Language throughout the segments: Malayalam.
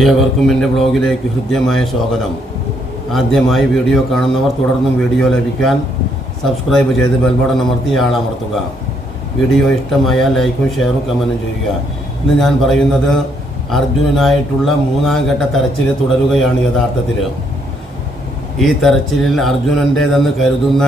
ഏവർക്കും എന്റെ ബ്ലോഗിലേക്ക് ഹൃദ്യമായ സ്വാഗതം. ആദ്യമായി വീഡിയോ കാണുന്നവർ തുടർന്നും വീഡിയോ ലഭിക്കാൻ സബ്സ്ക്രൈബ് ചെയ്ത് ബെൽബട്ടൺ അമർത്തി ആളമർത്തുക. വീഡിയോ ഇഷ്ടമായാൽ ലൈക്കും ഷെയറും കമന്റും ചെയ്യുക. ഇന്ന് ഞാൻ പറയുന്നത് അർജുനനായിട്ടുള്ള മൂന്നാം ഘട്ട തെരച്ചിൽ തുടരുകയാണ് യഥാർത്ഥത്തിൽ. ഈ തെരച്ചിലിൽ അർജുനന്റേതെന്ന് കരുതുന്ന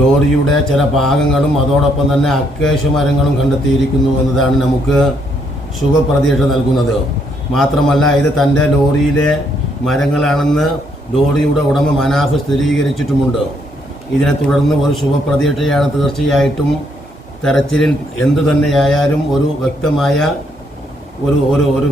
ലോറിയുടെ ചില ഭാഗങ്ങളും അതോടൊപ്പം തന്നെ അക്കേശ മരങ്ങളും കണ്ടെത്തിയിരിക്കുന്നു എന്നതാണ് നമുക്ക് ശുഭപ്രതീക്ഷ നൽകുന്നത്. മാത്രമല്ല ഇത് തന്റെ ലോറിയിലെ മരങ്ങളാണെന്ന് ലോറിയുടെ ഉടമ മനാഫ് സ്ഥിരീകരിച്ചിട്ടുമുണ്ട്. ഇതിനെ തുടർന്ന് ഒരു ശുഭപ്രതീക്ഷയാണ് തീർച്ചയായിട്ടും തെരച്ചിലിൽ എന്തു തന്നെയായാലും ഒരു വ്യക്തമായ ഒരു ഒരു ഒരു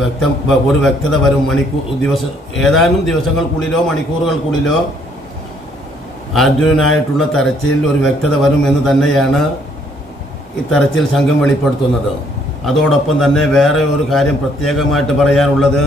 വ്യക്തം ഒരു വ്യക്തത വരും. മണിക്കൂർ ദിവസം ഏതാനും ദിവസങ്ങൾക്കുള്ളിലോ മണിക്കൂറുകൾക്കുള്ളിലോ അർജുനനായിട്ടുള്ള തെരച്ചിലിൽ ഒരു വ്യക്തത വരും എന്ന് തന്നെയാണ് ഈ തെരച്ചിൽ സംഘം വെളിപ്പെടുത്തുന്നത്. അതോടൊപ്പം തന്നെ വേറെ ഒരു കാര്യം പ്രത്യേകമായിട്ട് പറയാനുള്ളത്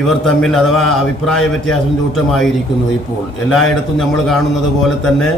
ഇവർ തമ്മിൽ അഥവാ അഭിപ്രായ വ്യത്യാസം രൂക്ഷമായിരിക്കുന്നു ഇപ്പോൾ. എല്ലായിടത്തും നമ്മൾ കാണുന്നത് പോലെ തന്നെ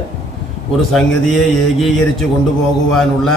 ഒരു സംഗതിയെ ഏകീകരിച്ച് കൊണ്ടുപോകുവാനുള്ള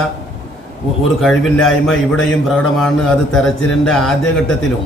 ഒരു കഴിവില്ലായ്മ ഇവിടെയും പ്രകടമാണ്. അത് തെരച്ചിലിന്റെ ആദ്യഘട്ടത്തിലും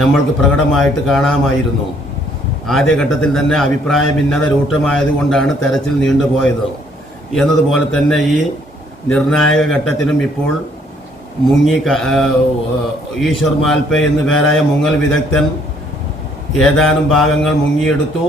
നമ്മൾക്ക് പ്രകടമായിട്ട് കാണാമായിരുന്നു. ആദ്യഘട്ടത്തിൽ തന്നെ അഭിപ്രായ ഭിന്നത രൂക്ഷമായതുകൊണ്ടാണ് തെരച്ചിൽ നീണ്ടുപോയത്. എന്നതുപോലെ തന്നെ ഈ നിർണായക ഘട്ടത്തിലും ഇപ്പോൾ മുങ്ങി ഈശ്വർ മാൽപേ എന്ന് പേരായ മുങ്ങൽ വിദഗ്ധൻ ഏതാനും ഭാഗങ്ങൾ മുങ്ങിയെടുത്തു.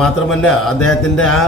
മാത്രമല്ല അദ്ദേഹത്തിന്റെ ആ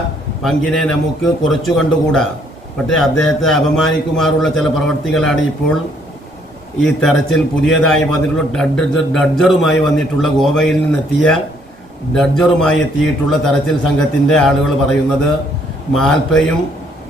പങ്കിനെ നമുക്ക് കുറച്ചു കണ്ടുകൂടാ. പക്ഷേ അദ്ദേഹത്തെ അപമാനിക്കുമാറുള്ള ചില പ്രവർത്തികളാണ് ഇപ്പോൾ ഈ തെരച്ചിൽ പുതിയതായി വന്നിട്ടുള്ള ഡഡ്ജർ ഡഡ്ജറുമായി വന്നിട്ടുള്ള ഗോവയിൽ നിന്നെത്തിയ ഡഡ്ജറുമായി എത്തിയിട്ടുള്ള തെരച്ചിൽ സംഘത്തിന്റെ ആളുകൾ പറയുന്നത് മാൽപ്പയും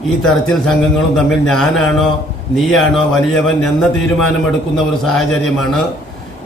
ഈ തെരച്ചിൽ സംഘങ്ങളും തമ്മിൽ ഞാനാണോ നീയാണോ വലിയവൻ എന്ന തീരുമാനമെടുക്കുന്ന ഒരു സാഹചര്യമാണ്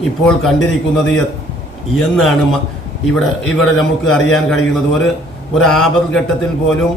ഇപ്പോൾ കണ്ടിരിക്കുന്നത് എന്നാണ് ഇവിടെ ഇവിടെ നമുക്ക് അറിയാൻ കഴിയുന്നത്. ഒരു ഒരു ആപത് ഘട്ടത്തിൽ പോലും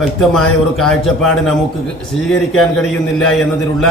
വ്യക്തമായ ഒരു കാഴ്ചപ്പാട് നമുക്ക് സ്വീകരിക്കാൻ കഴിയുന്നില്ല എന്നതിലുള്ള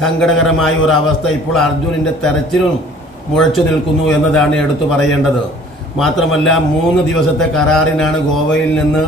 സങ്കടകരമായ ഒരു അവസ്ഥ ഇപ്പോൾ അർജുനിന്റെ തെരച്ചിലും മുഴച്ചു നിൽക്കുന്നു എന്നതാണ് എടുത്തു പറയേണ്ടത്. മാത്രമല്ല മൂന്ന് ദിവസത്തെ കരാറിനാണ് ഗോവയിൽ നിന്ന്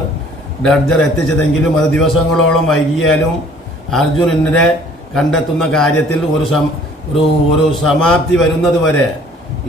ഡഡ്ജർ എത്തിച്ചതെങ്കിലും അത് ദിവസങ്ങളോളം വൈകിയാലും അർജുനനെ കണ്ടെത്തുന്ന കാര്യത്തിൽ ഒരു സം ഒരു ഒരു സമാപ്തി വരുന്നത് വരെ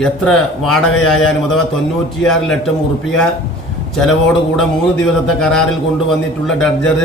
എത്ര വാടകയായാലും അഥവാ തൊണ്ണൂറ്റിയാറ് ലക്ഷം ഉറുപ്പിക ചെലവോടുകൂടെ മൂന്ന് ദിവസത്തെ കരാറിൽ കൊണ്ടുവന്നിട്ടുള്ള ഡഡ്ജർ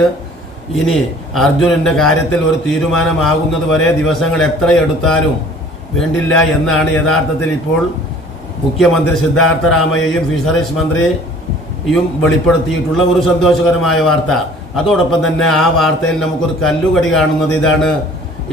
ഇനി അർജുനന്റെ കാര്യത്തിൽ ഒരു തീരുമാനമാകുന്നത് വരെ ദിവസങ്ങൾ എത്ര എടുത്താലും വേണ്ടില്ല എന്നാണ് യഥാർത്ഥത്തിൽ ഇപ്പോൾ മുഖ്യമന്ത്രി സിദ്ധാർത്ഥ രാമയ്യയും ഫിഷറീസ് മന്ത്രിയും വെളിപ്പെടുത്തിയിട്ടുള്ള ഒരു സന്തോഷകരമായ വാർത്ത. അതോടൊപ്പം തന്നെ ആ വാർത്തയിൽ നമുക്കൊരു കല്ലുകടി കാണുന്നത് ഇതാണ്.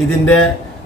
ഇതിന്റെ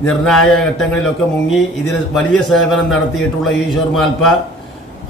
നിർണായക ഘട്ടങ്ങളിലൊക്കെ മുങ്ങി ഇതിന് വലിയ സേവനം നടത്തിയിട്ടുള്ള ഈശ്വർ മാൽപ്പ.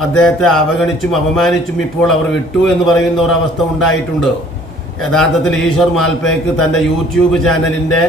അദ്ദേഹത്തെ അവഗണിച്ചും അപമാനിച്ചും ഇപ്പോൾ അവർ വിട്ടു എന്ന് പറയുന്ന ഒരവസ്ഥ ഉണ്ടായിട്ടുണ്ട്. യഥാർത്ഥത്തിൽ ഈശ്വർ മാൽപ്പയ്ക്ക് തന്റെ യൂട്യൂബ് ചാനലിന്റെ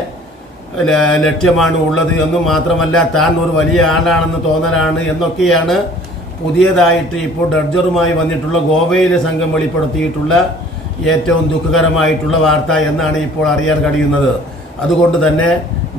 ലക്ഷ്യമാണ് ഉള്ളത് എന്നും മാത്രമല്ല താൻ ഒരു വലിയ ആളാണെന്ന് തോന്നലാണ് എന്നൊക്കെയാണ് പുതിയതായിട്ട് ഇപ്പോൾ ഡഡ്ജറുമായി വന്നിട്ടുള്ള ഗോവയിലെ സംഘം വെളിപ്പെടുത്തിയിട്ടുള്ള ഏറ്റവും ദുഃഖകരമായിട്ടുള്ള വാർത്ത എന്നാണ് ഇപ്പോൾ അറിയാൻ കഴിയുന്നത്. അതുകൊണ്ട് തന്നെ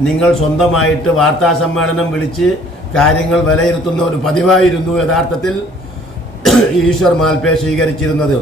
നിങ്ങൾ സ്വന്തമായിട്ട് വാർത്താ സമ്മേളനം വിളിച്ച് കാര്യങ്ങൾ വിലയിരുത്തുന്ന ഒരു പതിവായിരുന്നു യഥാർത്ഥത്തിൽ ഈശ്വർ മാൽപേ സ്വീകരിച്ചിരുന്നത്.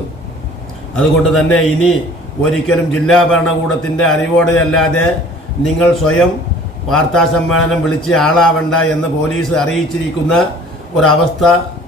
അതുകൊണ്ട് തന്നെ ഇനി ഒരിക്കലും ജില്ലാ ഭരണകൂടത്തിന്റെ അറിവോടെയല്ലാതെ നിങ്ങൾ സ്വയം വാർത്താ സമ്മേളനം വിളിച്ച് ആളാവണ്ട എന്ന് പോലീസ് അറിയിച്ചിരിക്കുന്ന ഒരവസ്ഥ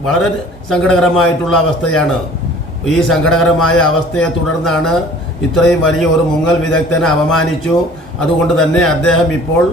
വളരെ സങ്കടകരമായിട്ടുള്ള അവസ്ഥയാണ്. ഈ സങ്കടകരമായ അവസ്ഥയെ തുടർന്നാണ് ഇത്രയും വലിയ ഒരു മുങ്ങൽ വിദഗ്ധനെ അപമാനിച്ചു. അതുകൊണ്ട് തന്നെ അദ്ദേഹം ഇപ്പോൾ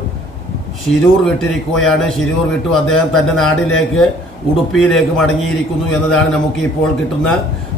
ശിരൂർ വിട്ടിരിക്കുകയാണ്. ശിരൂർ വിട്ടു അദ്ദേഹം തന്റെ നാടിലേക്ക് ഉടുപ്പിയിലേക്ക് മടങ്ങിയിരിക്കുന്നു എന്നതാണ് നമുക്ക് ഇപ്പോൾ കിട്ടുന്ന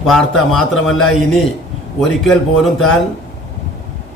വാർത്ത. മാത്രമല്ല ഇനി ഒരിക്കൽ പോലും താൻ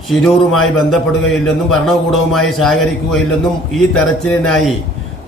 ശിരൂറുമായി ബന്ധപ്പെടുകയില്ലെന്നും ഭരണകൂടവുമായി സഹകരിക്കുകയില്ലെന്നും ഈ തെരച്ചിലിനായി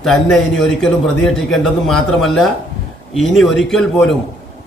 തന്നെ ഇനി ഒരിക്കലും പ്രതീക്ഷിക്കേണ്ടെന്നും മാത്രമല്ല ഇനി ഒരിക്കൽ പോലും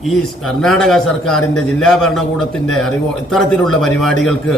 ഈ കർണാടക സർക്കാരിന്റെ ജില്ലാ ഭരണകൂടത്തിന്റെ അറിവോ ഇത്തരത്തിലുള്ള പരിപാടികൾക്ക്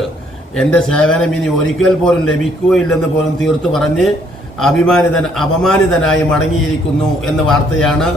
എന്റെ സേവനം ഇനി ഒരിക്കൽ പോലും ലഭിക്കുകയില്ലെന്ന് പോലും തീർത്തു പറഞ്ഞ് അഭിമാനിതൻ അപമാനിതനായി മടങ്ങിയിരിക്കുന്നു എന്ന വാർത്തയാണ്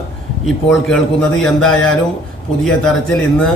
ഇപ്പോൾ കേൾക്കുന്നത്. എന്തായാലും പുതിയ തെരച്ചിൽ ഇന്ന്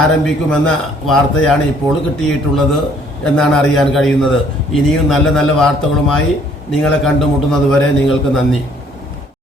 ആരംഭിക്കുമെന്ന വാർത്തയാണ് ഇപ്പോൾ കിട്ടിയിട്ടുള്ളത് എന്നാണ് അറിയാൻ കഴിയുന്നത്. ഇനിയും നല്ല നല്ല വാർത്തകളുമായി നിങ്ങളെ കണ്ടുമുട്ടുന്നതുവരെ നിങ്ങൾക്ക് നന്ദി.